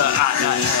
I got.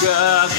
Good.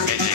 Okay.